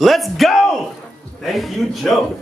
Let's go! Thank you, Joe.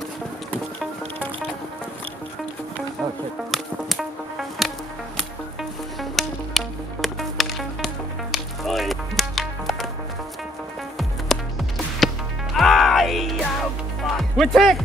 We take.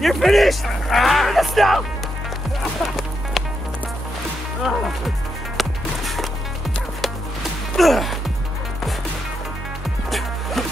You're finished!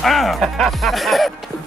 Yes, ah. now!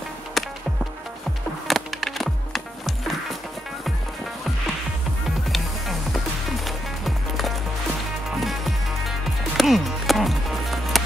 Mm. Mm.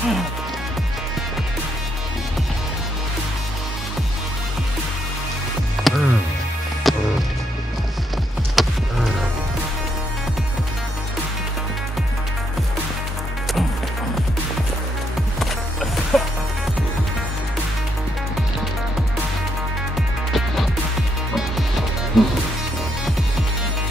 Mm.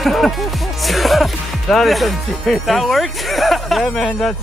That is insane. That worked? yeah, man. That's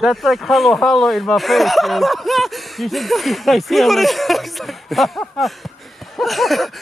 that's like hello, hello in my face. Man. You should see. I see. much-